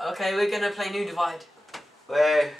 Okay, we're gonna play New Divide. Where?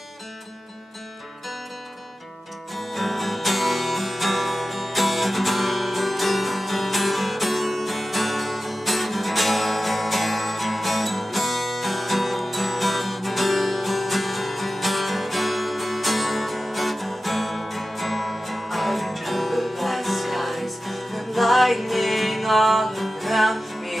all around me.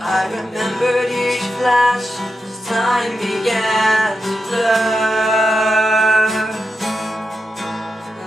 I remembered each flash as time began to blur.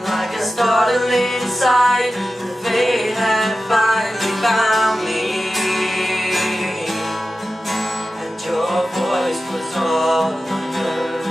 Like a startling sight, the fate had finally found me. And your voice was all I heard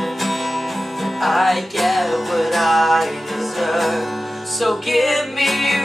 I get what I deserve. So give me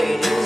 fighting.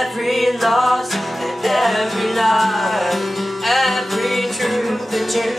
every loss and every lie, every truth that you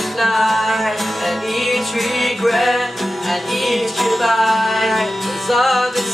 deny, and each regret and each goodbye. Is of its